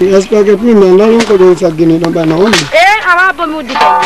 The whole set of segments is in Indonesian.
Yaspake prima ndalo ko go sagini do bana on. Eh awa bo mu di kan.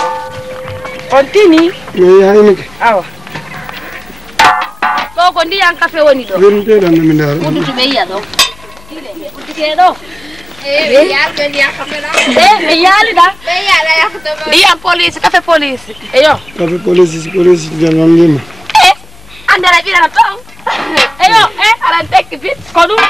Kontini. Ne ya ni. Awa. To ko ndi yan kafe woni do. Wirin te dan mi ndar. Mudu tube ya Eh, Dile. Ke do. Eh ya ke ya kafe la. Eh me ya li da. Me ya la ya ko Eh, Ndi yan police kafe police. Eyo. Kafe police Eh, jalan lima. Eh andara bila na to eyo e aɗan tekki bit ko ɗum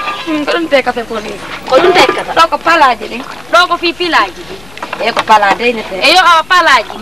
ko ɗum te kafe ko ɗin ko ɗum tek kata ɗo ko palaji ɗin ɗo ko fi filaji ɗin eyi ko palade ne te eyo awa palaji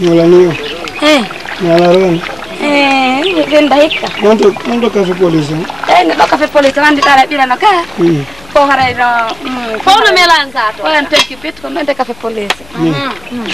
ñolaniyo mm-hmm. ñalarani eh. eh, renda hikka monto monto kafe police eyi eh? neɗɗo kafe police wanditaɗa ɓirano ka. Mm. Ko harayno mm, fof no mélange to oyan tekki bit ko nonde kafe police mm. mm-hmm.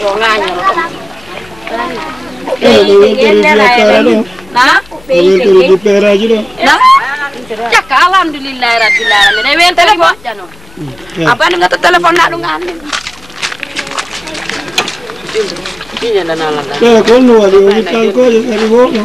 yo gañoro ɗum weyntoridi peeraji ɗo cakka alhamdoulillahi rabbil alamin e weyntori moƴƴano a bani gata téléphone na ɗum anndi ɓe kolno waɗi o yittankoje kadi woɗo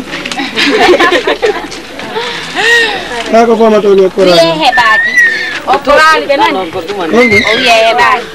ta ko fama toon e korani wiye heɓaki o korani ɓe nani o wiye heɓaki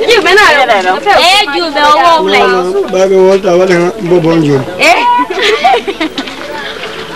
Jube nalo. Eh, don't ule. to wote wale mbobo njo. Eh.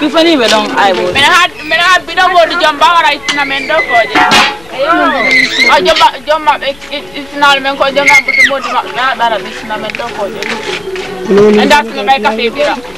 Kifani ibe long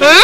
Eh.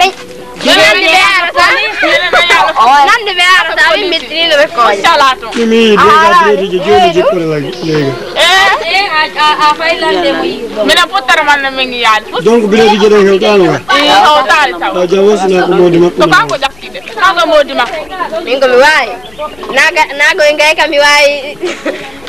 Eh. Arata nande ɓe arata min mittinino ɓe koƴa cala to ɗumi degatirede joni jippore lega a faylande mo yiɗo minen puttara man no min yaade donc bileji jeɗen hewtano wa hawtali taw a jam wosina ko modi makko kanko ƴakkiɓe kanko modi makko min ko mi wawi naga nagoy gay kam mi wawi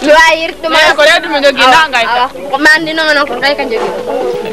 mi wawi yirtuma mais ko reedu mi jogui nagay ta ko mandi noon ko gay ka jogui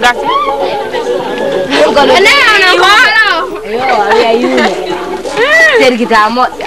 gasi ne ko hono Yo, awiya yuume. Sergita moƴƴa.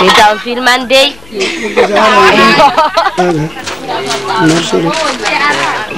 Mi taw filman dey. narsoro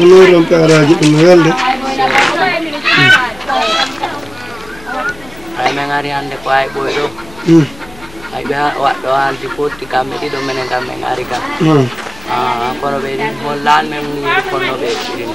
onoron peraji ɗum welde ay men ari hannde ko ay aga waɗɗo haldi fotti kamɓe ɗiɗo minen kam min ari kam kono ɓe hollan men yeri konno ɓe ɗino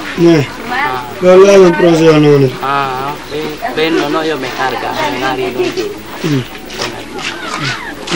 ɓe hollama projet o nowni ɓen nono yo min ari kam hmm. min ari ɗon joni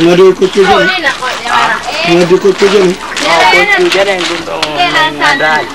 ngadi koccuje ni ngadi koccuje ni koccuje ɗen ɗum ɗo gadali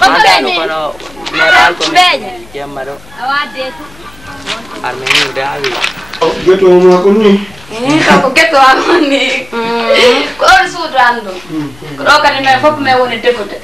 mandano kono meɗal ko min jemma ɗo armin hirde awila geto mako ni ko guetto am ni. Ko ɗon suudu andu ko ɗo kadi men fof men woni defude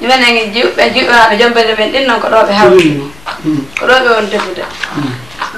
minen juɓɓe juɓɓenaɓe jombede men ɗin noon ko ɗo ɓe hawri ko ɗo ɓe woni defude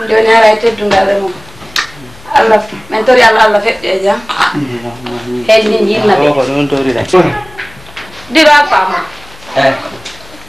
joni hara e teddungaɓe mum allah min tori allah allah feƴƴi e jaam helni jinna ɓe ko ɗum torire diro a fama e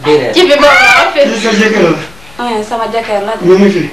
dire jibi bo o fe isa jekela sama jaker la de mini fi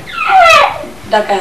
Dakar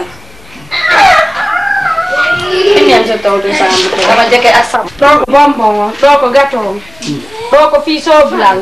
ini yang saya tahu di sana sama jaket asam. Ɗo ko bonbon ɗo ko gâteau ɗo ko fiso blal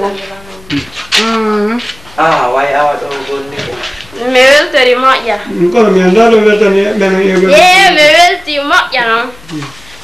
ah way awa ɗo gonni mi weltori moƴƴa kono mi anda ɗo weltani ɓen yoɓe ye mi welti moƴƴa noon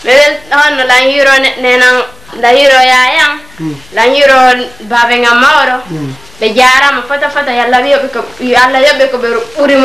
mi wel honno lan hiro nenan la hiro yayan lan hiro babe ngam mawɗo ɓe jarama fota fota yalla wiyoɓe ko allah yoɓɓe ko ɓe ɓuuri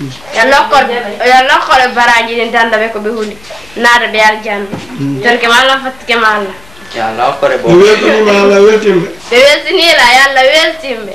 moƴƴude yallokkol yallokkole baraji ɗin tanda ɓe ko ɓe hundi naata ɓe aljanna torke ma allah fattike ma allah yalla hokkore bo mi weltanima allah weltimɓe ɓe weltinila yo allah weltimɓe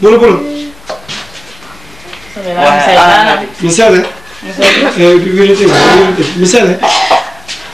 bolo bolo mi sele e wilitima wilti mi sele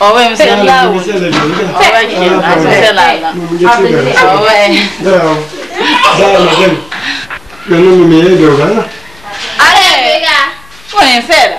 O way mi sel mi lawol. sele O way ken mi selala. mo jettiɓe O way. daw dawma onen seeɗa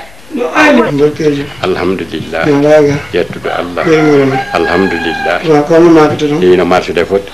doktejo alhamdulillah. Allah. Ɓeygorona alhamdulillah. Wa hmm. eh, hmm. eh. kono martude foti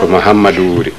ko mouhammadou wuuri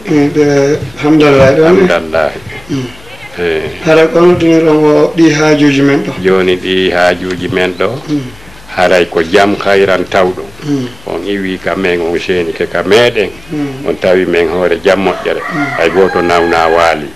hamdallahi ɗi haajuji men ɗo? Joni ɗi haajuji men ɗo. Hmm. Haray ko jam hayran tawɗo. On iwi ka men on seeni ke ka meɗen on tawi men hoore jam moƴƴere. Hay goto nawna waali.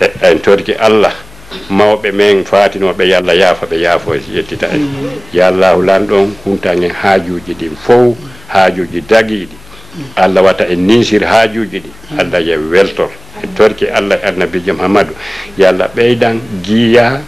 E, en torki allah. mawɓe men fatinoɓe yo yaafa ɓe yaafo yettita en yo allahu lanɗon huntan en haajuji ɗin fof haajuji dagiɗi allah watta en ninsir haajuji ɗi. Allah ye weltor e torki allah e annabijo mahamadou yo allah ɓeyɗan giya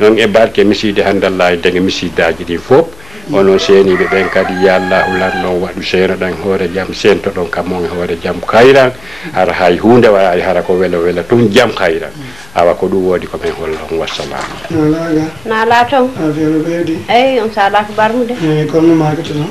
ɗon e barke misiide hannde allah e dege misidaji ɗi fof. Onon seeniɓe ɓen kadi ya allahu lanno waɗu seeno ɗan hoore jaam sento ɗon kammon e hoore jaam kayran hara hay hunde wawi hara ko welo wela tun jaam kayran awa ko ɗum woodi komin holla on wassalam nalaga. Nala toon affaire ɓeydi eyi on salaka barmude. Eyi kolno makete noon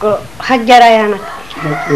ko hajjara yanata ok.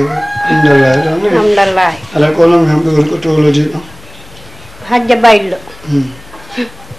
Alhamdulillahi ɗon e alhamdulillahi ala ko noon hamɓe woni ko towlodi ɗon hajja baylo.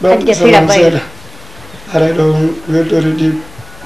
Hajja Sira seeɗa aray ɗo weltore ɗi ɗi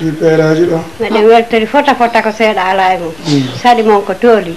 peeraji ɗo meɗen weltori fota fota ko seeɗa ala e mum saɗi mon ko tooli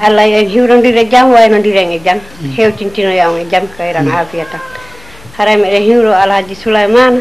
allah en hiwrodire jaam waynodiren e jaam hewtintinoyon e jaam kayran aafiya tan haray meɗen hiwro alhaji souleymana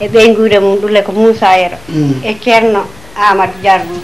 e ɓeygude mum ɗule ko moussa yero e ceerno amadou diarɗou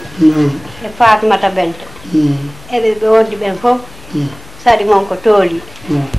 e fatmata bente eɓe ɓe woddi ɓen fof saɗi mon ko tooli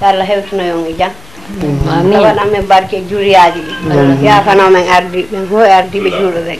allah hewtinoyon e jaam tawan amen barke juriyaji ɗi yafanomen ardi ɓen e ardiɓe juuɗo ɓen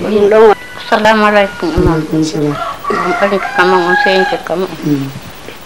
ko ɗum ɗon assalamu aleykum imam on ɓaɗike kama on seynte kama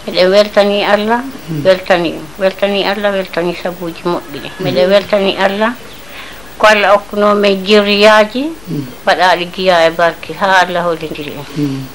miɗen weltani allah weltani weltani allah weltani sabuji moƴƴi miɗen weltani allah ko allah okkunomin jirriyaji waɗaɗi giya e barke ha allah hollidiri en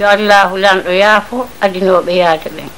yo allahu lanɗo yaafo adinoɓe yaade ɓen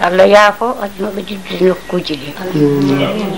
allah yaafo adinoɓe jidde nokkuji ɗi.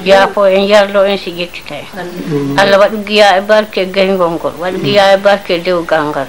Yaafo en yarlo en si ƴettita en allah waɗu giya e barke e gayngol ngol waɗu giya e barke e dewgal ngal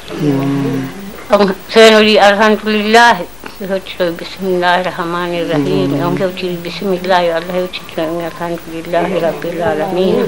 on seenori alhamdoulillahi mi hettito bisimillahi rahmani rahim. On hewtiri bisimillahi allah hewtitino en alhamdoulillahi rabbil alamina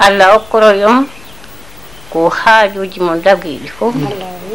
allah okkoroy on ko haajuji mon dagiɗi fof.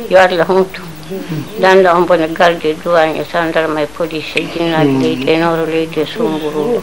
Yo allah humtu danda on bone garde douane e gendarme e police e jinnaji leydi e noro leydi e sumburuɗo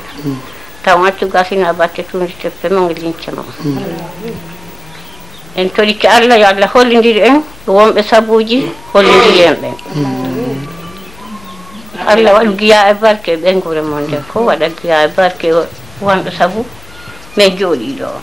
taw accu gasina batte tundi teppe mon e lincama en toriki allah yo allah hollidiri en e wonɓe sabuji hollidiri en ɓen allah waɗu giya e barke e ɓengure mon nden fof waɗa giya e barke e wonɓe sabu min jooɗiɗo o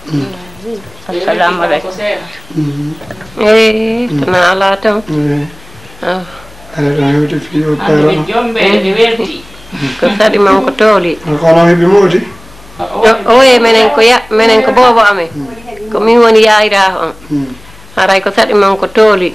assalamu aleykum eyi tana ala tan Aray ɗon o jombeede welti ko saɗi man ko tooli kono heeɓi moodi oye menen ko ya minen ko boobo amen ko min woni yayra on haray ko saɗi man ko tooli.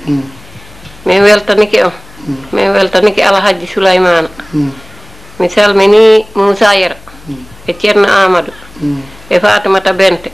Min weltanike on min weltanike alhaji souleymana mi salmini moussa yero e ceerno amadou. E fatimata bente.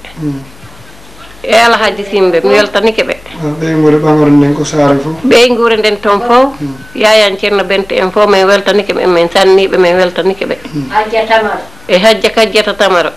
E alhaji simbe mi weltanike ɓe ɓeygure ɓamore nden ko saare fof ɓey guure nden toon fof yayan ceerno bente en fof min weltanike ɓe min sanniɓe min weltanike ɓe hajja tamaro. E hajja kajjata tamaro.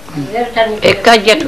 E kajjatu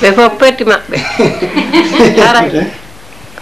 ɓe fof petti maɓɓe. Ara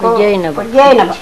ko jeynaba ko jeynaba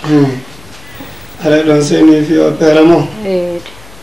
aray ɗon seeni fi o peera mo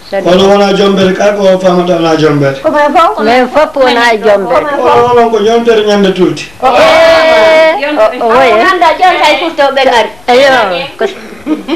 Quando wana jomber kala ko famata wana jomber min fof wona jomber onon ko yontere ñande tulti oyoanda jonta e furtoɓe gari eyo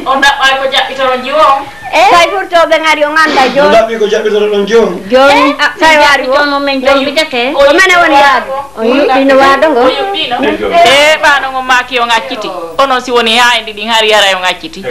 o ɗaɓɓay ko jaɓɓitoro jiwo on Saifurto bengari onganda John. Ndapi ko jabi toro non John. John sai wari wo no men John bi jake. O mene woni yadu. O yino wado ngo. E ba no ngoma ki o ngakiti. Ono si woni ha endi din hari yara o ngakiti.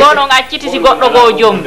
Kono ngakiti si goddo go jom.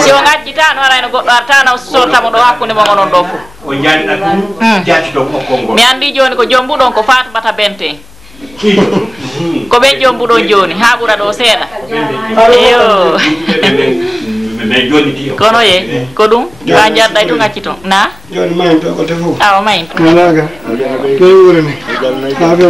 Si o ngakita no ara no goddo arta no sorta mo do hakkunde mo ngonon do fu. O jani na dum jati do ko kongo. Mi andi joni ko jombu don ko Fatimata Bente ko ɓen jombuɗon joni ha ɓuura ɗo seeɗa yo kono ye ko ɗum ha jarɗay to toon na? Joni mayinto ko tefo awa mayin nalaga toye wurani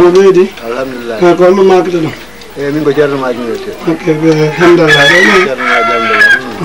no ɓeydi alhamdulillah. Ha ko honno makete ɗon eyi min ko ceerno majinete ok ɓe hemdallah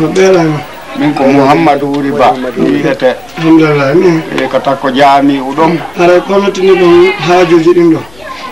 ɗo ɓeelama min ko mouhammadou wuri ba wiyete alhamdulillah ni eyi ko takko jaami uɗon aray ko ɗon haajuji ɗin ɗo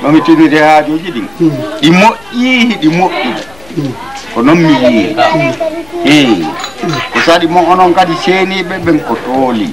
ɗomi tinnide haajuji ɗin ɗi moƴƴi ɗi moƴƴi ko noon mi. Yii i ko saɗi mo onon kadi seeniɓe ɓen ko tooli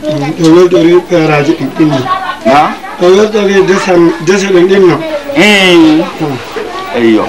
o weltori peeraji ɗin ɗinno na o weltori desan dese ɗen ɗinno i eyyo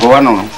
ko wano noon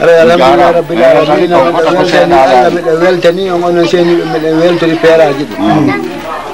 alhamdulillah rabbil alamin Ko oɗo ko seeɗaɗa. miɗe weltani on onon seeniɓe miɗen weltori peeraji ɗo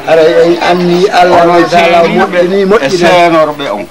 ara en anni allah wa taala moƴƴini seeniɓe e seenorɓe on.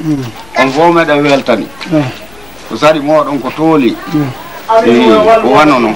On fof meɗen weltani. Ko saɗi moɗon ko tooli. I ko wano noon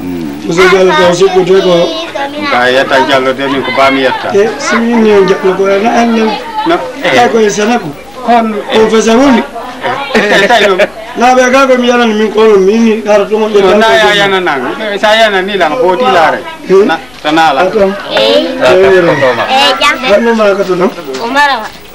Mm. monsieur diallo ko sikkude ko ka yetta jallote min ko bami yetta. E siminni on jaɓɓo ko ana annden ka koye sanako on on fesa hunde tawi ɗum laaɓe ka komi yanani min kono mini ara tomo no na ya yananaga sa yanani laga booti laare to naala atam wannuma ka to ɗon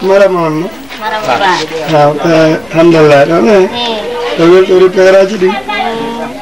marama on no? Ha alhamdulillah ɗon e ɗo weltori peeraji ɗin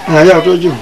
ha yaw to jum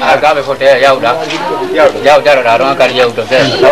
a gaɓe fote yawɗa yaw daroɗa ɗon kadi yewto seeɗa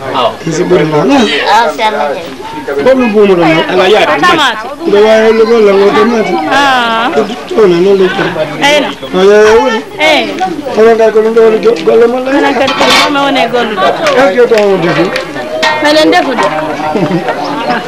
tawa yewte ka kono weeli ka si ɓuri noon gonno buumo ɗon ala yaade mbeɗa wawi hollugo holla ngo tomati towne noon leƴƴi eyno a yeeya woni eyi onon kay ko ɗo woni go- golle malla onon kadi ko mame woni e golluɗo eke to on defi meɗen defude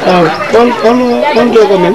aw on on on to ko men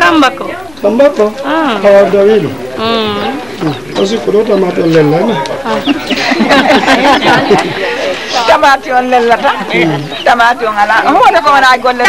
kamba ko kamba ko awa dawi ɗum o sikku ɗo tamate lellani tamati on lellata tamati on ala hunde ko wona golle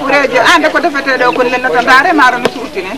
ɓurejo ande ko defete ɗo ko lellata ndaare maaro no surtine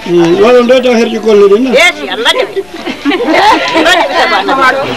waɗon ɗo taw herƴi golle ɗin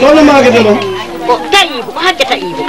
hono makete ɗon ko tayibo ko hagge tayibo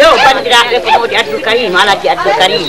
yo bandiraɓe ko mawdi abdoul karim alaji abdoul karim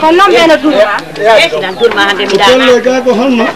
kono noon ɓeeno durma yeesi nan durma hande mi ka ko ga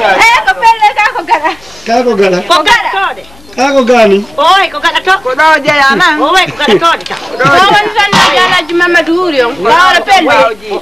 e ko kogara. Kakogara kogara. Kako gani oy kogara to odoje yana oy kogara to ta odoje sana yana juma madhuri on bara pende.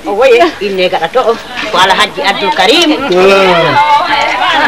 Oy inne gara to. Wala haji abdul karim.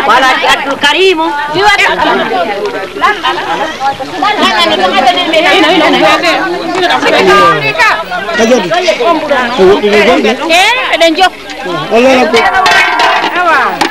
Wala haji abdul karim. Diwa Kaja tu. Eh, ada njok. Allah nak. Awak.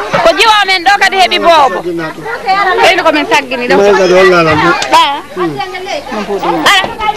ko jiwa men ɗo kadi heeɓi boobo ɓeyno komin saggini ɗo ɗo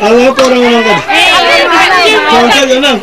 allah hokkore onon kadi taƴo nan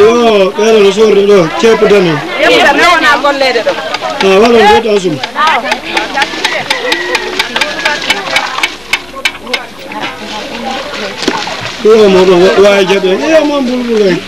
yo ɓeɗo no sorri ɗo gollede ɗo a waɗon de taw sum Yo mo waaye jabe yo mo bulbul rek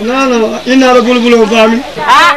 No no ina la bulbul ba mi Ah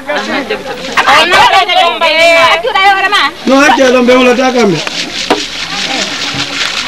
No hakke don be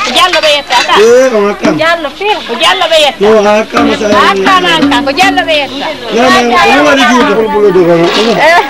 Kocaalla Bey yetti ata. Ee on hakkam. Kocaalla fir Kocaalla Bey yetti. Yo hakkam sa. Hakkam hakkam Kocaalla Bey yetti. Ya ne on wali juuta ko bulo do kono. Eh.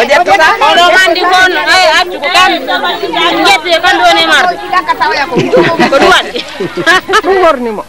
O jetta sa. Ono mandi kon ay accu ko kam. Jette kan do ne mar. Ko duwan. Ko worni mo.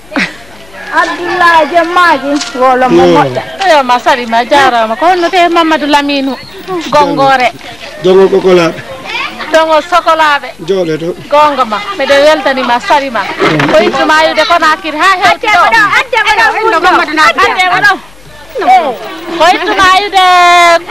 Abdoulaye Jemmaaji wolo mo moƴƴa eyo ma salima jarama ko honno te mamadou laminu gongore jongo kokolaaɓe dongo sokolaɓe gonga ma miɗo weltanima sarima ko ittuma yude kono hakkir ha hewtiɗo ande waɗo ɗum ko? Ittuma ayude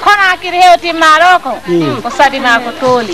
konakiri hewtimma ɗo ko hmm. ko saɗima ko hmm. tooli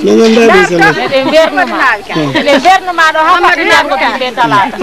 eɗe bernuma eɗe bernuma ɗo ha fati jango ɗum talata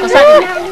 ko saɗima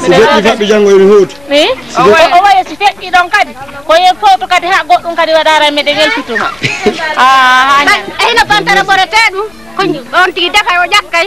so feƴƴi faɗɗo janggo ene hooti i o waye si feƴƴi ɗon kadi. Ko yen fowto kadi ha goɗɗum kadi waɗara meɗe weltituma ayno bantara ɓorete ɗum ko on tigi defa o ƴakkay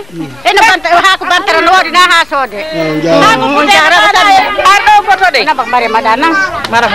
eno hmm. banta ha ko bantara no woɗina ha soode. Jaarama photo de na bak mare madana maram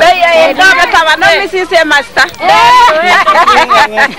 ɓey e ɗo ɓe tawa noon mi sise masta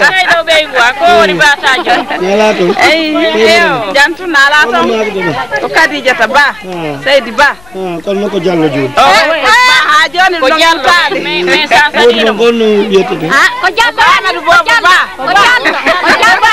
ɓey ɗo ɓey goa ko woni batajo nala to eyo jantu nala toon ko kadijata ba seydi ba kono noon ko diallo joni ba ha joni Ko ɗon Diallo, taali mais- mais ça, ça woɗi no gonno wiyetete ko jallo amadou bobo ba ko jallo ko jallo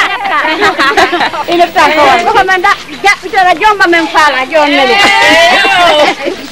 ina tan ko ko men da jaɓɓitara jomba men faala jon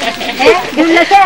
mene dulle se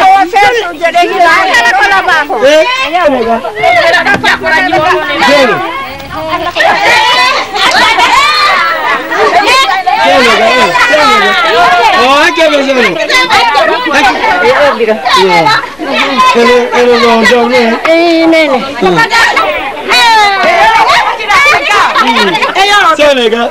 Sénégal. Sénégal,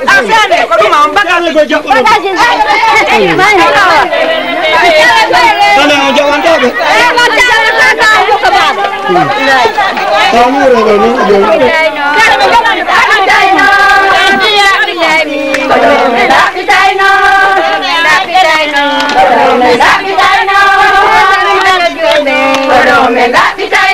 Sénégal,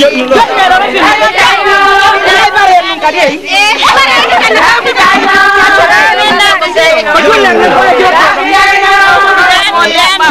joɗɗino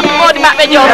ɗo modi maɓɓe jom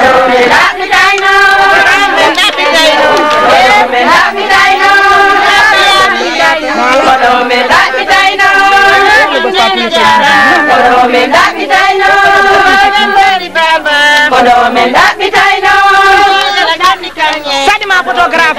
saɗi ma photographe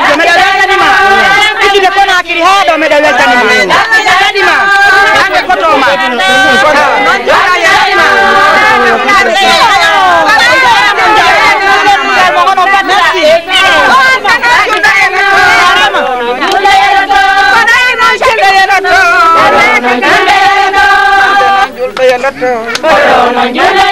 jitihada umedaweka ni muhimu. Lazima angekotoma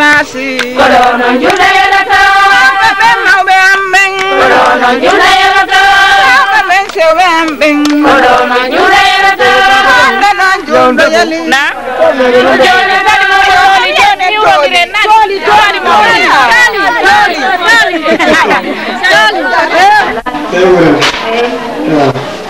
konakiri ha ɗo mbeɗa weltanima saɗi ma hande photo ma mawɓe masi ɓe mawɓe am ɓen mawɓe ɓen sewɓe am ɓen hande noon julɗo yali na ewurende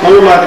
hono mata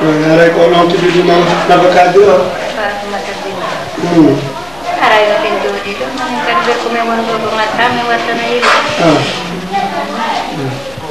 ɗum aray ko noon tiɗiɗi noon nafa kaddi o aray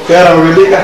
Kaya raw rili ka?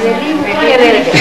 Rili mo kaya rili ka.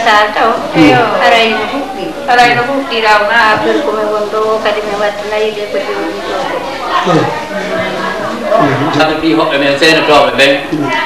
kasal tao. Aray na bukti. Aray na bukti raw na apil kumawanto kadi may wat na ili pa di dito. Sana pi ho men sen to men.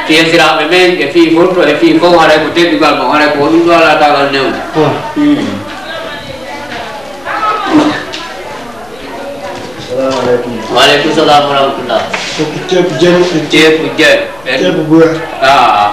Ti en sira men ke fi furto e fi ko hare ku te di gal mo hare ko ni dala ta gal ne. Hmm. Wa rahmatullah ceebu jeni ceebu jen ceebu buya a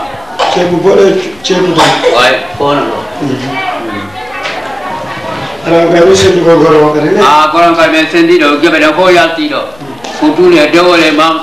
ceebu boɗo ceebu tan way kono ɗo aɗa kay ɗo sendi ko goro wakkati ne a konon kay men sendiɗo geɓe ɗen fof yaltiɗo futtude e dewol e mam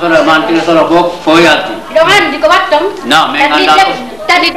fof fof yalti ɗo andi ko wattom non min anda ko tadi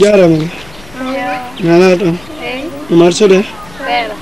jarama nala ɗon marsude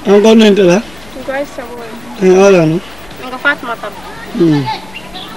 an gonnintoɗa alano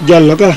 diallo ka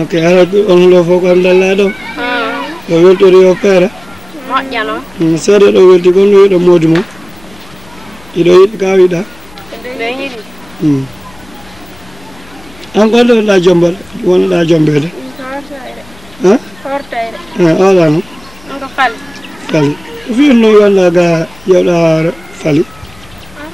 ok ala on ɗo fof ko andalla ɗo ɗo weltori o feere moƴƴano seeɗa ɗo welti gon wiɗo moodi mum iɗo yiɗi ka wiɗa an gondoɗa jombaɗa wonoɗa jombede alano kali fiyatno walla ga hoore fali.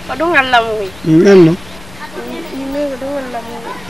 Ko allah muyi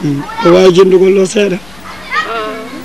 Mm. o wawi jindugol ɗo seeɗa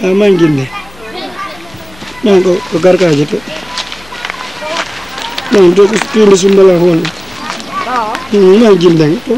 a man guinde non ko ko garkaji to non to ko tinde sumbala won man jinden to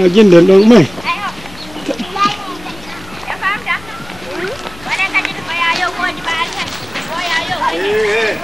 a jinden ɗon may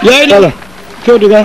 yeyɗo ala kewdi ga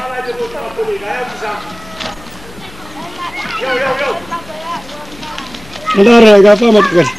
aɗa arata ga famata kadi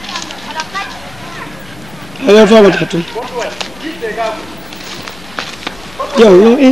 aɗa famata tun yaw yo i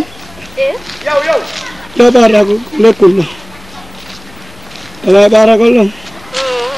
yo ɓaata ko lekkol ɗon ala ɓarakol ɗon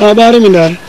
a ɓaari mi ndaara ɓaarol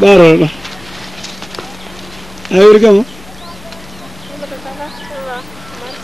Bárbara. Ahí brincamos.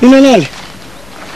Ina nale?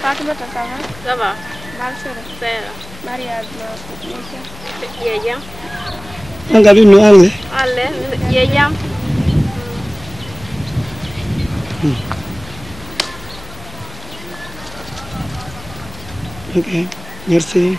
Fatima Tasawa. Zaba. Balsara. Sera. Maria Adna. Yeyam. Anga binu alle. Alle. Yeyam. Ok, merci.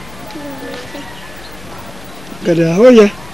Gada, oye. Oh yeah.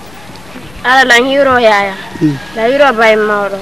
Ala lan hiro yaya. La hiro bay mawɗo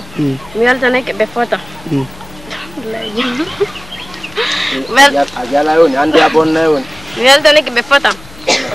mi weltanake ɓe fota Mm. a jala woni hande a bonnay woni mi weltanake ɓe fota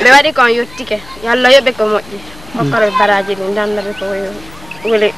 ɓe waɗi kon yettike yo allah yoɓe ko moƴƴi hokkaɓe baraji ɗi dandaɓe ko wuli.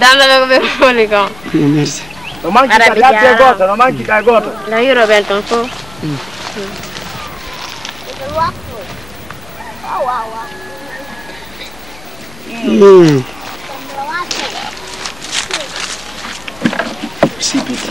Dandaɓe ko ɓe wuli kon. Merci. No manki Ara ka ɓe yatte jarama. goto no manki ka goto. La hiro ɓen ton fof Mm. sipiti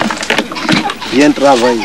bien travaillé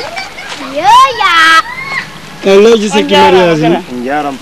ay looji sikki mariage ni jaram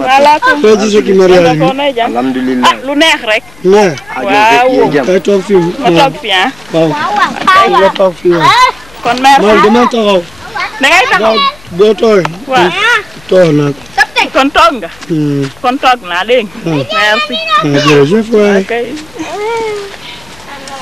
looji sikki mariage ni alhamdulillah. Lu neex rek. Mais waaw kay toog fii ma toog fi ah waaw nga toog fii waaw kon merci man dama taxaw da ngay taxaw boo toogee waaw toog naa ko kon toog nga kon toog naa dégg nga merci ah jërëjëf waay ok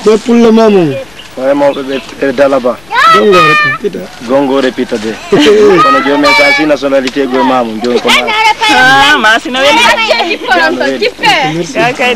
be pulle ma moom oye mawɓe ɓe ɓe dalaba. Gongore kam pita gongore pita de kono joomen sa si nationalité mamum joni ko ma ah weli kay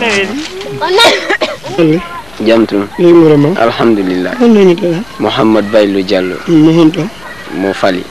weli ma alhamdulillah. On nani tala mouhammad baylo diallo mo honto mo fali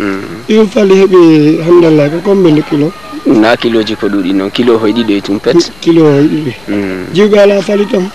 fali Mm. fali heeɓi hamdallah ko combien de kilo. Na kiloji ko ɗuɗi noon kilo hoye ɗiɗo e tum pet kilo o ɗiɗi Mm. jiwɓe ala fali tom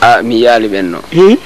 a mi yaali ɓen no.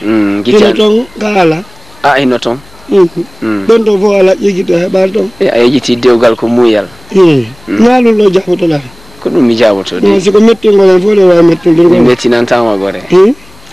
Mm, gite ton ka ala a hino toon ɗon to fof ala ƴeguita heɓar ton e a yejiti dewgal ko muyal i ñaalol ɗo jafotoɗa ko ɗum mi de siko mettingol en fof ɗe wawi mi mettidirgol mettinantama gore.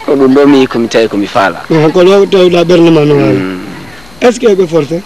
Ko ɗum ɗo mi komi tawi komi faala ko ɗo tawɗa ɓerde ma no wawi est ce que ɓe forcé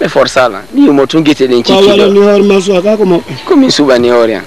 ɓe forsala. Ni tun ko waɗani cikkiɗo hoore ma suwaka ko mawɓe komin suɓani hoore an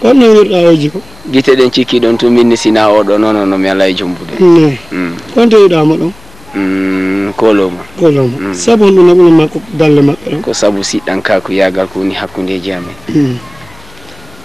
kono no oji ko jiko guite ɗen cikkiɗon min minni sina oɗo noon no mi ala e jombude Mm. kon tewiɗama ɗon Mm, koloma. Koloma. Sabu honɗum naɓuno makko galle maɓɓe ɗon ko sabu siɗɗan ka ko yagal ko woni hakkudeji amen Mm.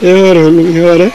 e hoore honɗum e hoore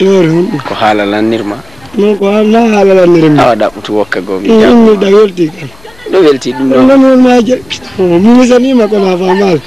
e hoore honɗum ko haala lannirma non ko na haalalannirimi awa ɗaɓɓutu wokka gomi immiɗa welti kam no velti dum no no maje mumiza nima kwa mafamala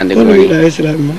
ande ko ni islam ma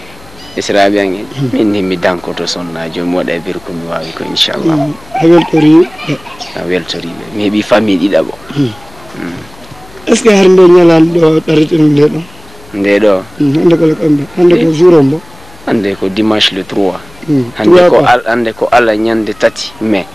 islam yangi min ni mi danko to sonna waɗa e bir ko mi wawi ko inchallah mm, a weltoriɓe a weltoriɓe mi heeɓi famille ɗiɗa ɓo mm. mm. est ce que har nde nyalan ɗo darete mi le nde do. Ande kole kambe ande ko jurom bo hande ko dimanche le 3 hande ko ande ko ala nyande tati mai.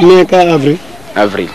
Mai ka avril. Avril.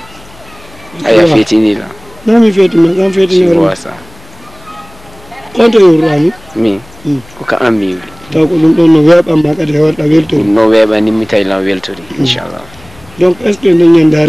Aya Trois. fetinila nami feetimi kam feetini siwo hoore sa konto yewrami min Mm. ko ka mi wuri taw ko ɗum ɗon no weeɓamma kadi hewaɗa weltori ɗum no weeɓani mi tawi lan weltori inchallah donc est ce que nde har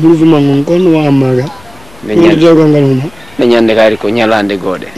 mouvement ngon kon no wammaga wonde dewgal ngal huma ɓe ñande kayri ko ñalande goode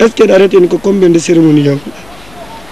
est ce que ɗa areteni ko combien de cérémonie jam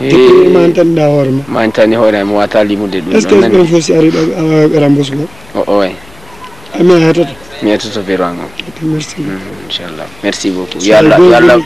depuis ma antanɗa hoore ma ma tani hoore mi wata limude ɗum est ce que ɗon fof si ari ɗo a wawa ɓera Oh, oh, eh. Oui. Amee watoto? Mimi watoto virango. Merci. Mm. Merci beaucoup. Yalla yalla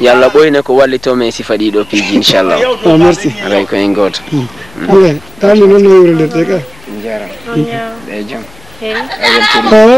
yalla boy ne ko walli to men sifa inchallah. Merci. Aray ko en goto. Mm. Oke, tani non yurlete ka. Jarama. Eyi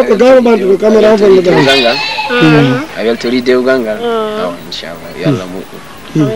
Ko gawo bantu ko camera fo ngada. A weltori dewgal ngal. Aw inchallah. Yalla moƴƴo.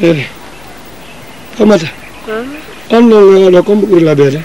Eyi. Famata. Ɗon noon ngaɗa ko mbo.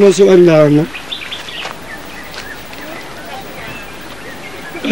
Noon so waɗi lawol noon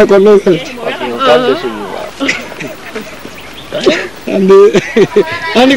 e kon noon welte andi andi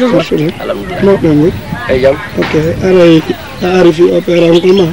eyi jam ok aray a ari fi opéra on ma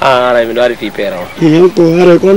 a aray miɗo ari fi peera o ko aray ko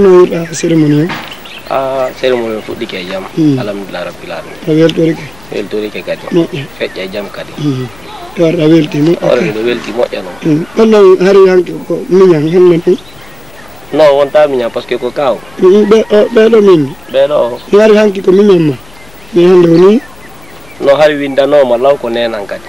cérémonie cérémonie jam alhamdulillah rabbil alamin o a weltorike weltorike kadi moƴƴa feƴƴa e jam kadi. Welti moƴƴa noon hari hanke ko miñan non wonta miña par ce que ko kaw ɓe o- ɓeɗo min. Ɓeɗo mi ari hanki ko miñan ma mi hande woni no hari windanoma law ko nenan kadi.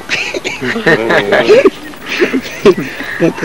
Ok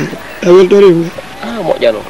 a weltorima a moƴƴa noon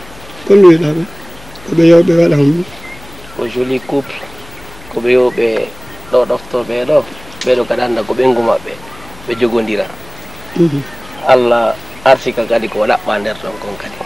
kon wiɗaɓe koɓe yewɓe waɗa hum ko joli couple koɓe yoɓe ɗo ɗofto ɓeɗo ɓeɗo kadi anda ko ɓengu maɓɓe ɓe jogodira allah arsika kadi ko ɗaɓɓa nder ɗon kon kadi.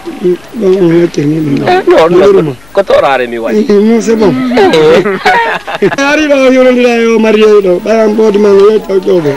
Ɗon on weccirni ɗum non wurma non ko torare mi waɗi. C'est bon ari ɗo yurodira yo marié ɗo ɓayan ɓoodi ma ngo yeyta ƴogo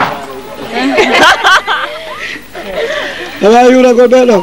a wawi yura ko ɓeɗo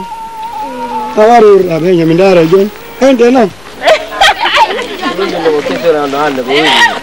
a wari wurɗa ɓe ñami daara joni hente noon yarama jiw yo a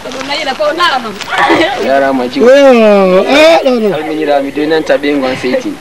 ɗo noon salminirami doynanta ɓeygu an seyti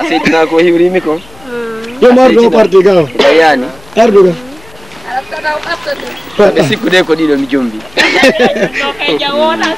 a seytina ko? Hiwrimi ko jom ardu o parti gawa a yani ardu ɓe sikkude ko ɗiɗo mi jombi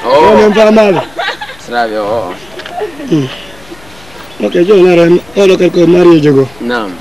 onen famaɓe sraɓe o ok joni ara oɗo kadi ko marié jogo.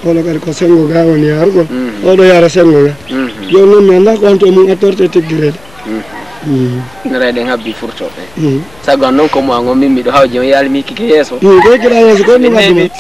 Oɗo kadi ko sengo ga woni yarugo oɗo yara sengo ga joni noon mi anda ko on to mum attorte teggirede nereɗen habbi furtoɓe sago an noon ko mo an on min miɗo hawji on yalmi kike yeeso ko kiɗa yeeso ko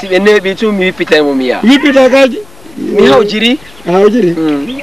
si ɓe neeɓi tum mi wippitaymo mi yaha wippita kaji? Mi hawjiri hawjiri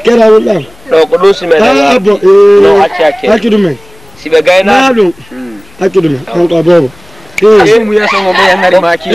keɗa wulɗam ɗo ko ɗum sumeɗen ha abbo no acci hakke hakki ɗumen si ɓe na. Gayna ɗum hakki ɗumen kanko a boobo sumu yeeso mo ɓe yannari maki.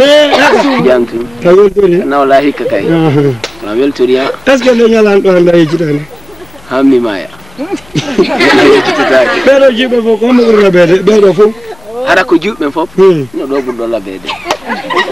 Jantu ka weltori na wala hikka kay na weltori ha est ce que nde ñalan ɗo anda yejjitani hammi maya ɓeɗo jiɓe fof ko homɓe ɓuuri laɓede ɓeɗo fof hara ko juɓɓe fof no ɗo ɓurɗo laɓede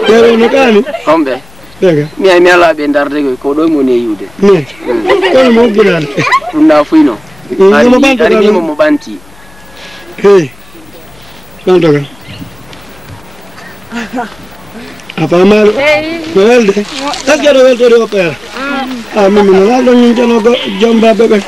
ɓeɗo no kaani homɓe mi ay mi ala ɓe darde koy ko ɗo moni e yiwde kono mo hokkinade ɗum na fuyno arimimo mo ɓanti hey ɓantoga a famaɗo no. Welde est ce que ɗo weltori opére a mimi nana ɗon ñincano joom baɓe ɓen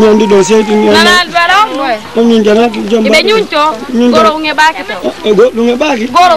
ñandi ɗo seytini nanal baɗo ɗon ñincanaki joom iɓe ñunco goro unge ɓaki to goɗɗum e ɓaaki goro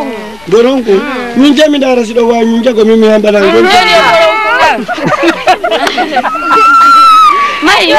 goron ko min jami dara siɗo wawi min jago mimi hen mbaɗan gon mayi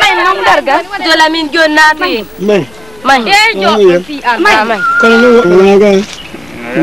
ɓen non darga jola min joni naatoyen may mayi e jo fi mayi kono no waga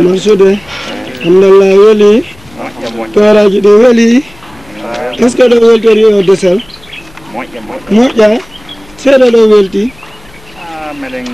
marsude hamdallah weeli toraji ɗi weeli est ce que ɗo weltori o desel moƴƴa seeɗa ɗo welti. Ah,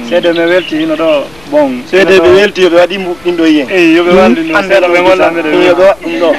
seede mi welti hino ɗo bon seede ɓe welti yoɓe waɗi ɗin ɗo yiyen eyi yoɓe wallino seeɗa ɓe gollameɗe yoɓe waɗi ɗum ɗo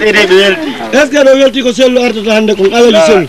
seede ɓe welti. est ce que ɗo welti ko sellu ardata hannde kon alaji sellu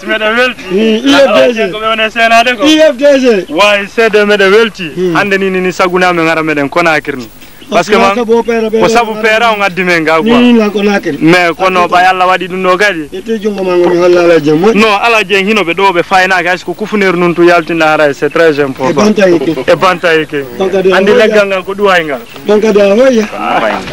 simeɗe welti. Ufdg hmm, e ko ɓe wone seenade ko. Ifdg wawi seede meɗe welti. Hmm. Hannde ni nini sagunama gara meɗen konakirni parce que man ko sabu pera on addi men ga kwa ni la ko nakeli mais kono ba yalla wadi dum do kadi ete jongo mango mi holla ala jeng non ala jeng hino be do be fayna ga ko kufuner nun to yaltina haray c'est très important. E banta yake e banta yake andi leggal ngal ko duway ngal donc da hoya. Ah,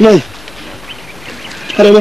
Nay. Araba.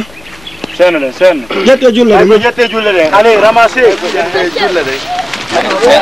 Sene de sene. Jette julle jette julle de. Ale ramasser jette julle de.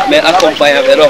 Ɓe accompagne ɓe ɗo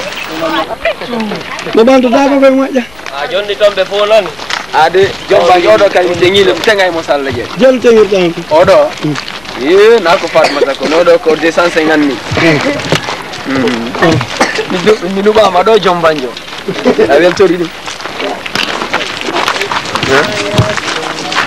mo ɓantotako koye moƴƴa a jonni toon ɓe fof noon ade jomba oɗo kadi teŋile teŋay mo salla jeeyi jel teŋirɗan ko oɗo e na ko fatmata ko noɗo ko deux cent cinquante mille mi ɗuɓama ɗo jombanjo a weltori ɗum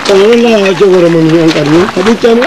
kono noon la jogoro mon on kadi ni a ɓuccama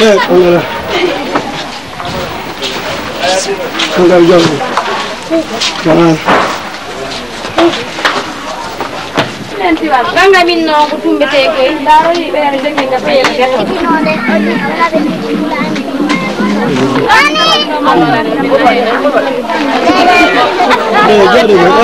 e ko Không đâu dân. Cảm ơn. Ganga min no ko tumbe te ke daro yi be de ke kafe ya ga to. Ani. Ani. Ani. Ani. Ani. Ani. Ani.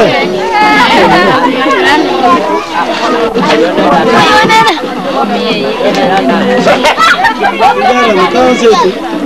Ani.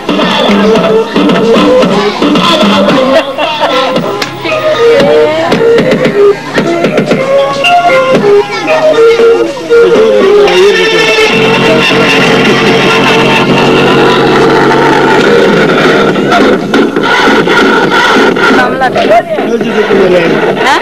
jooɗo mo e jarama kawa seydi a witten nan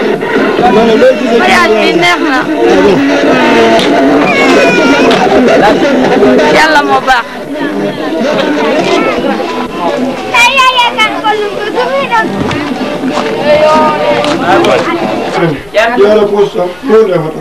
ama e fof mariage bi neex na yàlla moo baax yoro pusto ɗum refata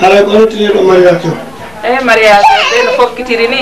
haray ko hottiniɗo mariage o e mariage o ɓe no fokkitiri ni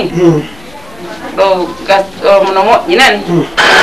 ɗo gas ɗo no moƴƴi nani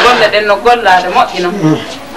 golle ɗen no gollade moƴƴi no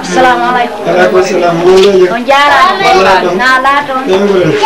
assalamu aleykum alay ko salam molleje on jarama na laato ɗemgole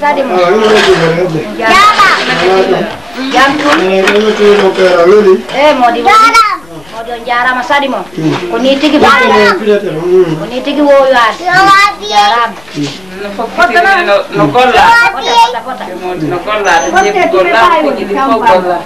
sadimo a inoɗiɓe hedde jam tum ɗemetino pera weeli e modi modi on jarama sadimo ko ni tigui ene fiɗeteno ko ni tigui woyoade jarama no fokkitiri no no gollade no gollade jebbi gollade foƴƴiɗi fof gollade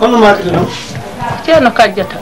hono makete ɗon ceerno kajjata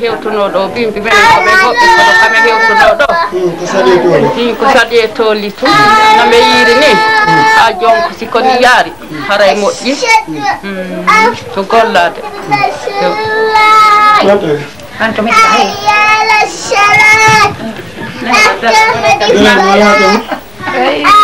hewtuno ɗo bimɓe men koɓe goɓɓe kono kamen hewtuno ɗo ko saɗi toole ɗin ko saɗi e tolli tu noɓe yiiri ni ha jonko siko ni yaari haray moƴƴi to gollade anto mitta hay ɓenen wala ɗon hono makete ɗon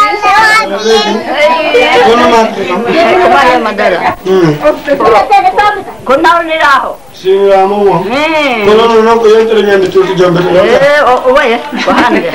Kunauliraho. Sinira mo. Kuno no no ko yentro nyen de tuti jombe. Eh o wa ya. Kohande.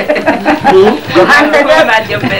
Kohande de ba jombe.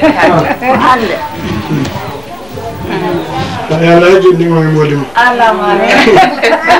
Kohande. Alaji ni mwe mwalimu. Ala mare.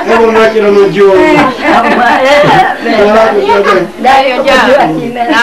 Hebu nakira mjua. Dayo ja. Na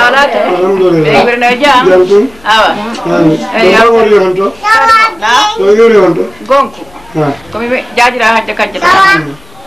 wori hondo. Gonku. Komi be hajja kajja.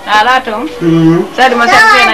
Na alato. Mhm. Sadi masafi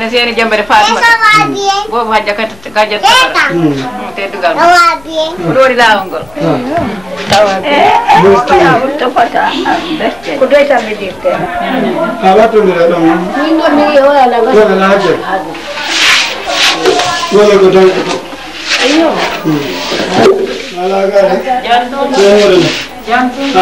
na seeni jambere fatimata boobu hajja kajjat tabara te ngol kudoita midite abatulira domu tolelaje wele kudoita alagare tengorina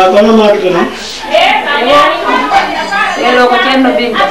akono makitana eloko cenno binta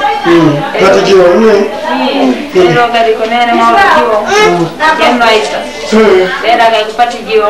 kata jiwo ne elo kadi ko nene mawɗo jiwo cenno ayta ɗeɗa kay ko patti jiwo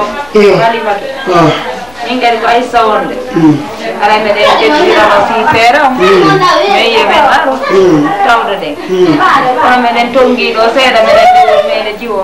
min kadi ko aissa wonde ara meɗen ƴettirama si feere o mais yiye men aro tawde ɗen kono meɗen tongi ɗo seeɗa meɗen ɗiwo meɗe jiwo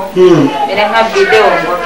meɗen habbi dewol ngol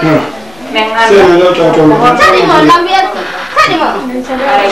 min sene lewta toon sadimo nam yetti sadimo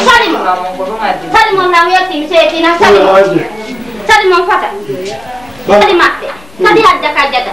sadimo ko ɗum addi sadimo nam yetti mi seetina sadimo fata sadi maɓɓe sadi hadde kajjata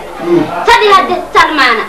sadi hadde salmana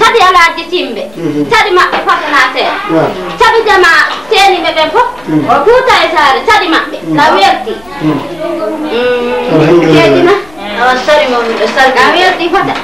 kadi ala jitimɓe caɗi maɓɓe fotona seeɗa cabitema seeniɓe ɓen fof tuuta e saare caɗi maɓɓe ka welti keejina awa sari momiɗo sari ka welti fota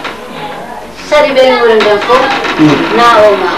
sari ɓe wuro nden fof na o ma?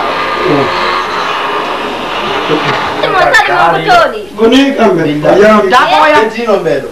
O sari moko tooɗi goni kamɓe yamdaoyaino ɓeɗo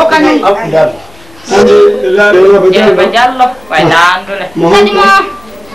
o kani ɓe laaɓe jallo way laandule kadi mo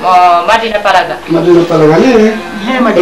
Madina Paraga madina palaga ne?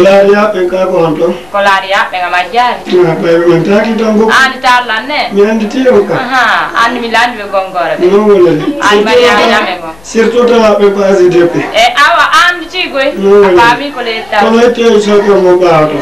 Laariya ɓen ka ko on ɗon ko laari yaɓɓe nga majjaari ɓayɓe men taki tan gokku andi tallan ne mi andi tiyo ka? Aha andi mi laandi ɓe gongore ɓe non wolede andi mariama ñame go surtout tawa ɓe ko ACDP e awa andi cigoy a oui. faami ko leydi kono taw ette soke mo ɓawato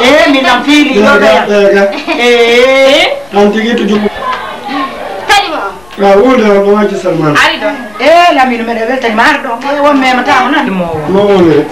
e min am fiili ɗo ɓeya ɓeega e an tigi to juɓu sadi mo. A wulde o ɗo wacci salmane ari ɗon e lamino meɗe weltani ma ar ɗo e won mematama nande mowo. Non wonere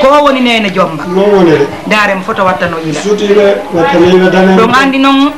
ko woni nene jomba. Non wonere daremo foto wattano ila sutiɓe wattaniɓe dane ɗum andi noon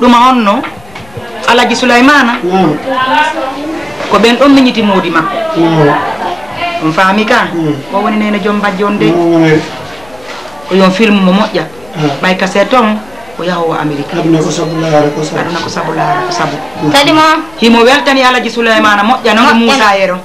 ɗuma honno alaji souleymana ko ɓen ɗon miñiti moodi makko ɗum faami ka? Ko woni nene joom bajjo on de o yon film mo moƴƴa ɓay kase toon o yahowo amérique aduna ko sabu laara ko sabu aduna ko sabu laara ko sabu sadi mo himo weltani alaji souleymana moƴƴa noon e moussa yero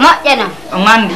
moƴƴano o andi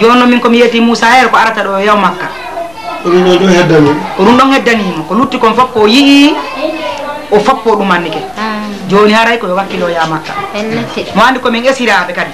joni noon min komi yiyeti moussa yero ko arata ɗo o yaw makka ɗum ɗo ɗo heddani ko ɗum ɗon heddanimo ko lutti kon fof ko yii. O foppo ɗumannike joni haray koyo wakkilo ya makka mo andi komin esiraɓe kadi.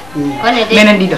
Minen ɗiɗo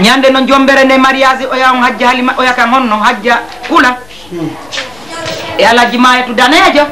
ñande noon jombere nde mariage o yaw hajja halima oya kan honno hajja kula e alaji mayetu danejo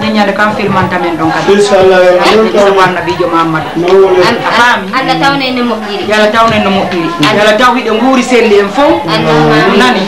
nin ñande kam filmantamen ɗon kadi. Sabu annabijo mahamadou a faami allah tawne ne moƴƴiri yalla tawne no moƴƴiri yalla taw hiɗe guuri selli en fof ɗum nani?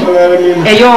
E yo.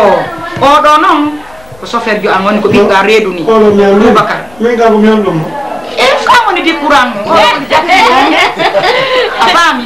Oɗo noon ko chauffeur jo an woni ko ɓiɗɗa reedu ni boubacar min ka ko mi mo e ka woni di mo a faami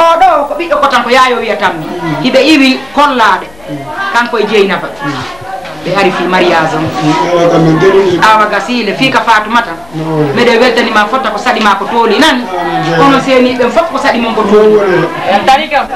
oɗo ko ɓiɗɗo ko tan ko yaayo wiyatanmi hiɓe iwi kollaɗe kanko e jeynaba ɓe ari fi mariage on awa gasile sile fika fatumata mbeɗe weltanima fotta ko saɗi ma ko tooli nani kono seni ɓen fof ko saɗi mum ko tooli tari kam ko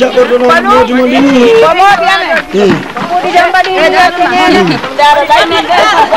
jaɓɓorɗo noon moodi mo ndini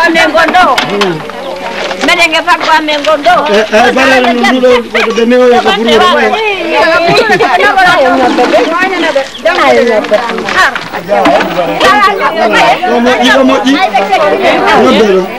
amen gonɗo meɗenge pat ko amen gonɗo balano nduɗo koɗo ɓe mewoyo ko burnude moyen o moƴƴi o moƴƴi noddoɗo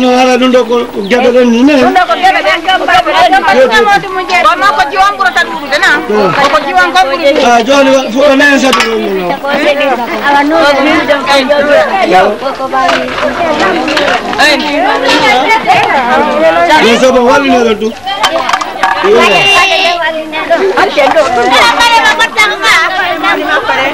noon ala ɗum ɗo ko ni ne jiwan na jiwan joni o sobo wallineɗon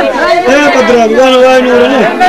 Eh, padrão, agora não vai nenhuma, né?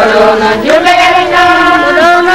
Corona, you may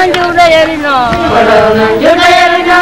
nanjula yarino bolo nanjula yarino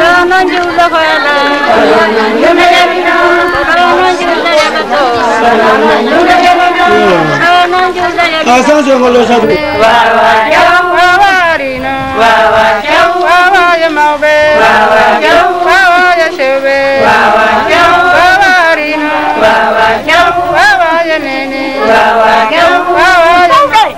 bolo nanjula khoyala bolo nanjula yarino bolo nanjula yarato bolo nanjula yarino bolo nanjula yarino asan se ngolo sadu wa wa kyau wa wa rino wa wa kyau wa wa yamaube wa wa kyau wa wa yashube wa wa kyau wa wa rino wa wa kyau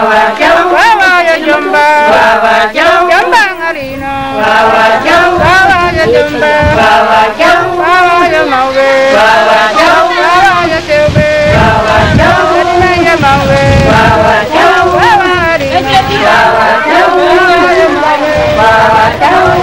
Baba Joe, Baba Jumba, Baba Joe, Jumba Marino, Baba Joe, Baba Jumba, Baba Joe, Baba Jumoge, Baba Joe, Baba Silve, Baba Joe, Baba Jumoge, Baba Joe, Baba Marino, Baba Joe,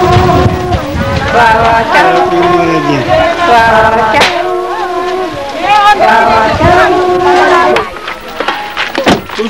Baba Jumoge, Baba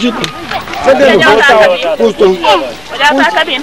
Joe, Sedelo. Pusto. Ojata kabin.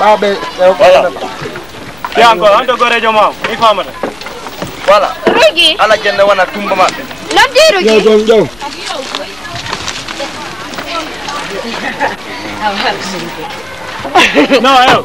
Babe. yanko anto gorejo ma mi famata voilà Rugi. ala jende wona tumba maɓɓe Lamdi Jaw Rugi.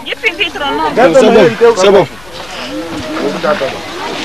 yo titre no. C'est bon. C'est bon.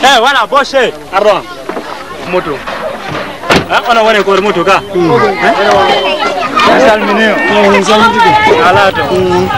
eh voilà boshe ardo moto ah ona woni ko moto ka calminio min calmitigo ala to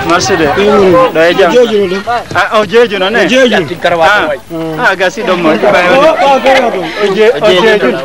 merci de ɗo e jam jeejuno de o jeejuno ne jeejun a gasi ɗon mo o jeejun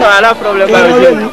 no ala probléme ɓayo jeejun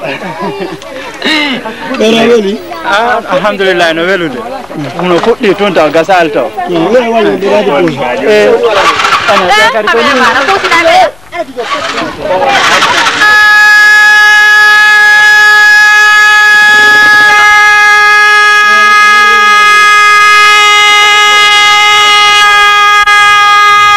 ɓeera weeli alhamdoulillahi no welude no fuɗɗi tun taw gasal taw ana kadi ko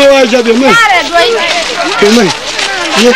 pusi. e ana te kadi ko ni Jadi no wa jabe men. Ke men. Ye.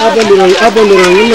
Abandoro abandoro ni.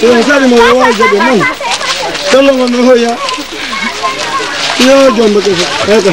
Ke sadi mo wa jabe men. Tolo ngono hoya. Yo jombe ke sa. Eta.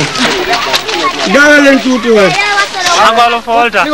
Gara len tutu wa. angolo folta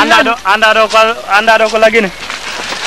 anda ɗo anda ɗo ko anda ɗo ko lagine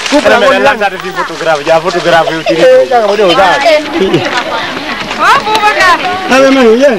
Kupla ngoni lang. lagsade fi photographe ja photographe utiri Ale men ye. Hadi mi ye.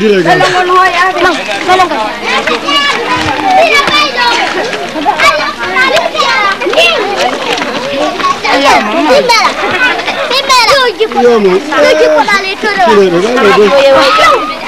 Dile gel.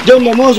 Jom mama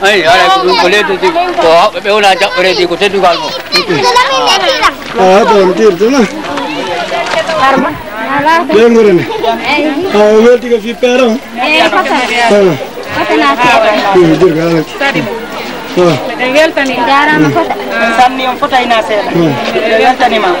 ấy ở đây cũng có lên thì có cái béo là chậm ở đây thì có trên đường không có còn tiền chứ nữa Bien, Morena. A ver, diga, fi pero. Eh, pasa. Bueno. Pasa nada. Sí, diga, a ver. Está bien. Engeltani. Ya, no, pasa. San ni un puta y nacer. Engeltani, ma.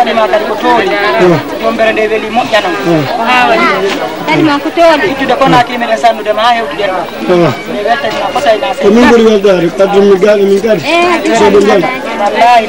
kadi ma kadi ko tooli yombere nde weeli moƴƴana ko kadi ma ko ittude ko naati meɗen sannudema ha hewtuɗen ɗo mi weltanima fotayna ko min ɓuuri min kadi sobo ndal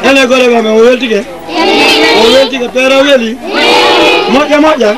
ene gole mame o weltike o weltike peera weeli moƴƴa moƴƴa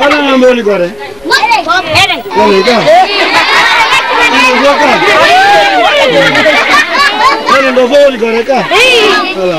waɗanam woni gore. Woni ga. Ɗo ka woni woni gore ka voilà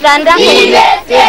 berceuse, initié Liberté,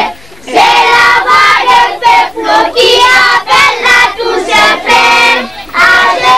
c'est la voix du peuple qui appelle à tous ses frères à se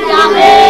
retrouver.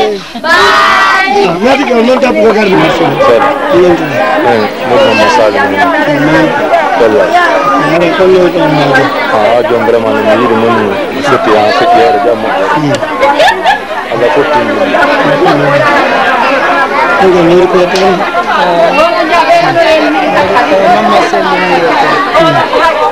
Mama masali niyo ko.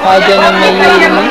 Haja na may nila mo.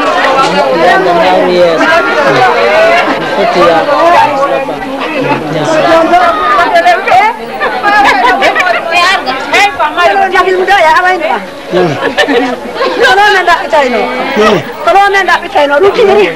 Kaya na nariyan. Kutiya. Kalau nanda pitai no, kalau nanda pitai no, rugi ni.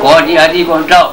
Kau ni hari kau tahu,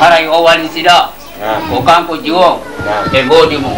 hari awal ni siapa? o kanko jiwo e mboodi mum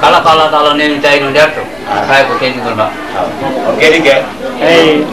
kala ko allah taala nemi tawi no nder to tawi ko keñigol ma o geɗi ge eyi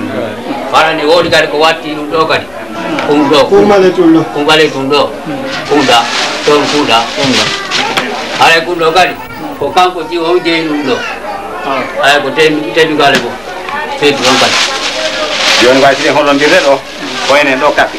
wara ne woodi kadi ko watti ɗum ɗo kadi kum ɗo kumale tum ɗo kumale tum ɗo kumɗa toon kuuɗa kumɗa haray kum ɗo kadi ko kanko jiwo on jeeyi ɗum ɗo haray ko teñigale ko feeti ɗon kadi joni waytiri o ɗo koyene ɗo kappi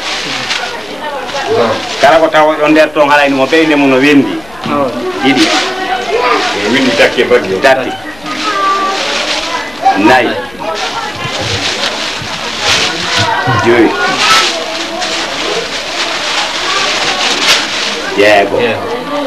kala ko tawoy ɗon nder toon halayni mo ɓeyde mum no wendi ɗiɗi e windi takki e baggi tati nayyi joyi jeego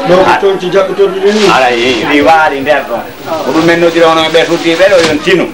ɗo ko toon ci jaɓɓotorɗo ɗen ni ala yi ri waali nder ɗon ko ɗum men nodiri ono ɓe tuddiɓe ɗo yon tinu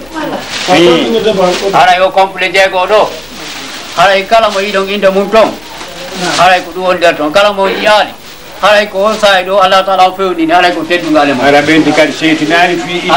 haray o complet jeego ɗo haray kala mo yiɗon inde mum toon haray ko ɗum woni nder toon kala mo jiyaani haray ko on sahay ɗo allah taala o fewɗini haray ko teddugale mo. Ara ɓeydi kadi seytinaani fi e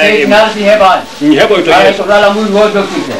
seytinaani si heɓaani. Heɓoyto haray ko ala mum wo dokkirte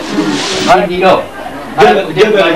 hanndi ɗo.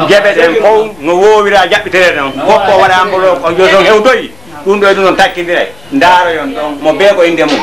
Geɓe ɗen fof no woowira jaɓɓitere ɗon. Fof ko waɗa ambolo ko joton hewtoyi. Ɗum ɗo e ɗum ɗon takkindire. Ndaaro yon ɗon mo bee ko innde mum.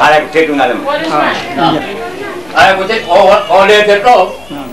Haray ko teddugale mum haray ko o leeter ɗo.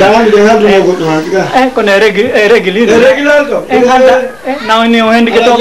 Jangan dengar dulu gue tuh kita. Eh, kau nereg eregili. Eregilar kau. Eh, handa. Nah ini ohen di kita.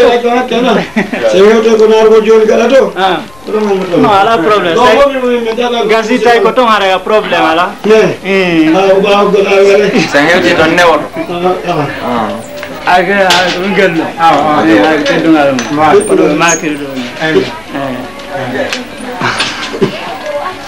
Sebelum itu kau nereg jual kita tuh. Ah. Terus mau betul. No, ala problem. Kau mau minum minta lah. Gasi tay kau tuh hara problem ala. Nih. Hmm. Ah, ubah ubah ala. Sehingga jadi donne or. Ah. आगे गल हाँ हाँ आगे दूँगा मैं मार के दूँगा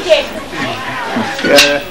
ए ए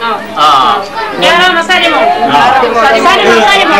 ああ。やらまされも。されもされもされも。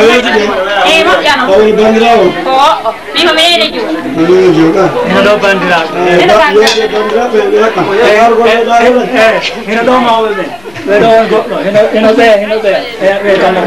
ええもやの。こういうバンドラを。こう。みほめれきゅう。みほめれきゅうか。みほどバンドラ。みほどバンドラ。みほどバンドラ。ええ。ええ。みほどまおうね。Vedo un po', no, in hotel, in hotel, eh, vedo un po',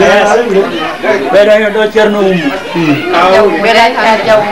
vedo un po' c'erano un. Vedo un po' c'erano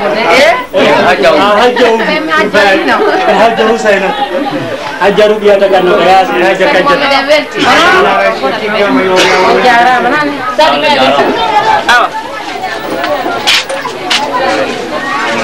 un. Eh? Ah, c'erano un. Ah, c'erano un. Ah, c'erano un. Ah, c'erano un. hajarudi hata kanoga yake hajakaja.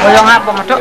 Oyong apa matuk?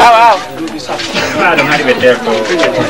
Aw aw.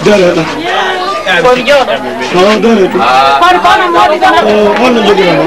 Aw aw. kon jooɗo o done tu kono kono moɗi ɗon onno joguiramo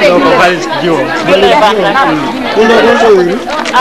ɗoko balis jiwo ɗum ɗo ɗon so iri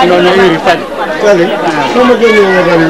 noon no iri paɗi kali somo joni wodani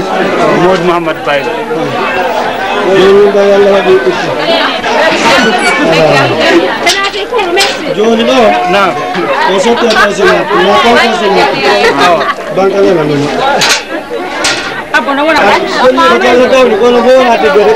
modi mouhamadou baylo joni ba yalla waɗi itti joni ɗo na o sotte pensionnaire ma kon pensionnaire banque lelanomo Tapon ako na ka sa na tigre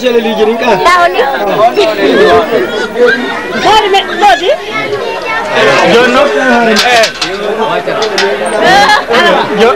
siya liligirin Yun no? Yo.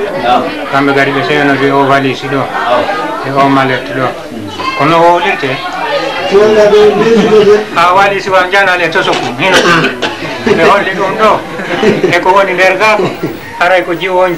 haray ko jiwo on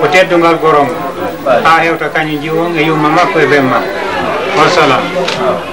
ko teddungal gorom ha hewta kañum jiwo e yumma makko e bemma. Wassalam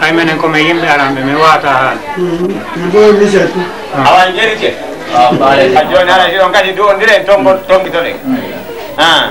ay menen ko men yimɓe aranɓe min wata haala mm. awan jerite mm. mm. ha joni ara ɗon kadi duwondiren tombo tonkito ɗen a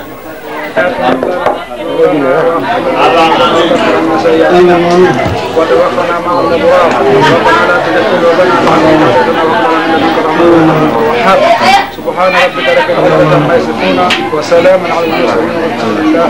Allah وتوفنا مع الابرار ربنا لا تزغ قلوبنا بعد إذ هديتنا وهب لنا من لدنك رحمة سبحان ربك رب العزة عما يصفون وسلام على المرسلين والحمد لله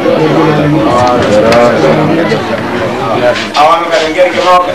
awan kadi jerike mawɓe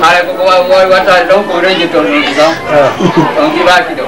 haala koko wawi wattade ɗon ko reñi toon ɗum sam on jibaki ɗo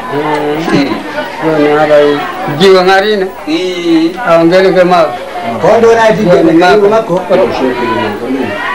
joni haɗay jiwo garino awa ngeli ko maw Kon kiwa ngarina aongeleke mako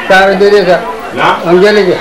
karudirika ongeleke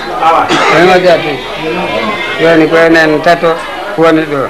emajati yani kwenen tato woni ɗo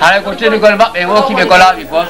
haray ko tenugol maɓɓe wokiɓe ko laaɓi pos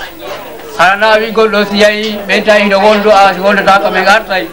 hana na wi goɗɗo si yayi ɓen tawi no wondu a si wondotaka men artay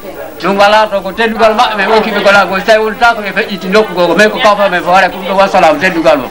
nungala to ko tedugal ma me woki ko la ko sai ulta ko me feji nok go me ko kafa me fara ko do wasala tedugal mo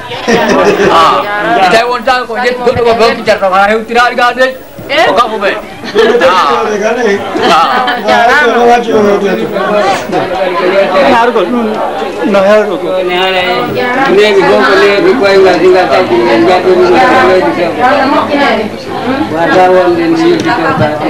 ah sai ulta ko jet go do go ki jar ha utira ga de Buka apa be? Nahar ko, nahar ko. Nahar ay, hindi ko ko le, ko ay wala din kata ko, hindi ko mo na ko dito. Wala wala din dito kata ko.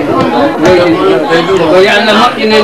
Ko yan na mo ina.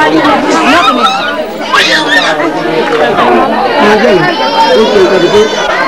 Nala. Nala. Ko yo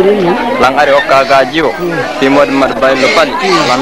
allah moƴƴinen lang ari okka ga jiwo fi mod mad lan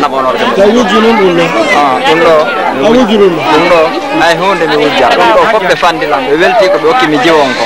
ɗum ɗo. ah A wujjunon ɗum. ɗum ɗo ay hunde mi wujja fof ɓe fandi lam ɓe welti ko ɓe hokki mi jiwon ko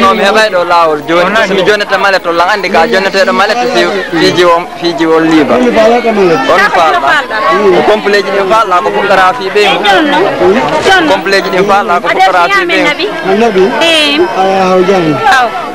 no mi heɓay ɗo lawol joni somi jonata male to andi ka fi fi jiwon fi jiwol liba ka on falɗa ko complet ji ɗin falɗa ko fukkara fi ɓeymu complet ji ɗin falɗa ko fukkara fi ɓeymu Annabi. Aya haw jang. Jang na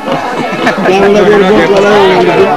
Papailo,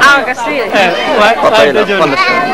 ah, you.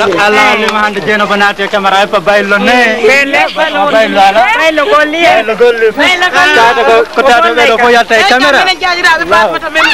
अल्लाह ने वहाँ जेनो बनाते कमरा पे बैलो ने बैलो बैलो बैलो गोली बैलो गोली बैलो कोटा कोटा बैलो को यार ते कैमरा मैंने क्या गिरा बात मत मैंने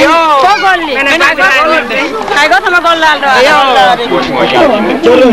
यो को गोली मैंने बात काय को तुम गोल लाल यो चलो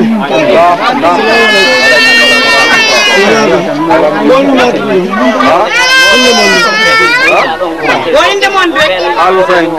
गोल मत wonde mon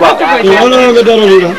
ba wono ga darani da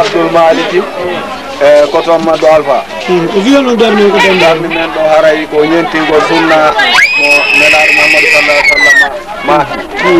abdoul maliki e koton ma do alfa ko wiyo no darni ko men do haray ko ñentigo sunna mo nelaɗo mamadou sallah ma ko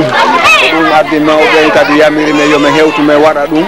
ɗum addi mawɓen kadi yamirime yomi hewtume waɗa ɗum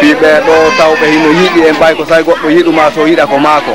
fiɓe ɗo tawɓe hino yiiɗi en ɓay ko say goɗɗo yiɗuma so yiɗa ko maako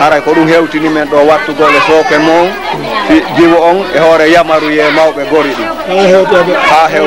haray ko ɗum hewtini ɗo wattugole sooke mon jiwo on e hoore yamaruye mawɓe gori ɗum ha hew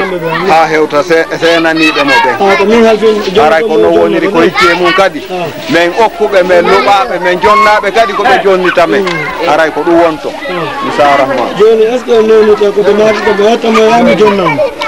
ha hewta senaniɓe mo ɓen aray ko non woniri ko hikki e mum kadi. min okkuɓe men luɓaɓe min jonnaɓe kadi koɓe eh. jonnita men eh. aray ko ɗum wonto. Eh. Mi sarahma joni est ce que nonite koɓe naati koɓe hettamo yami e jonnama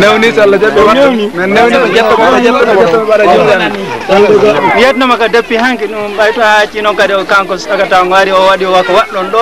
newni so allah jaɓi newni min newni ɓe jettoɓe ɓe jettoɓe ɓaɗa jundana mi yetnoma ka depuis hanki ɗum ɓay to ha acci noon kadi o kanko sagata ngo ari o waɗi o wako waɗɗon ɗo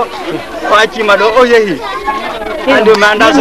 o accima ɗo o yeehi andi mi anda so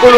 ko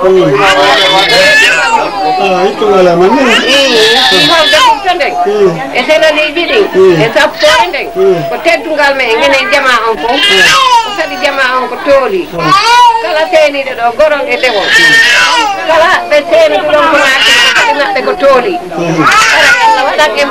haddide ittogala man hawde ɓurto nden e senaniji ɗin e sappore nden ko teddugal men e genen jama on fof ko kadi jama on ko tooli kala seeniɗo ɗo goron e dewon kala ɓe seeniɗo ɗon ko naati kadi maɓɓe ko tooli allah waɗan mum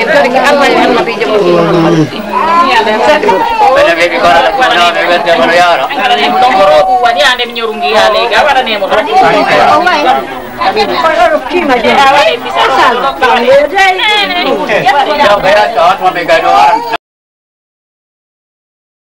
en allah e mum waɗi mi ha aran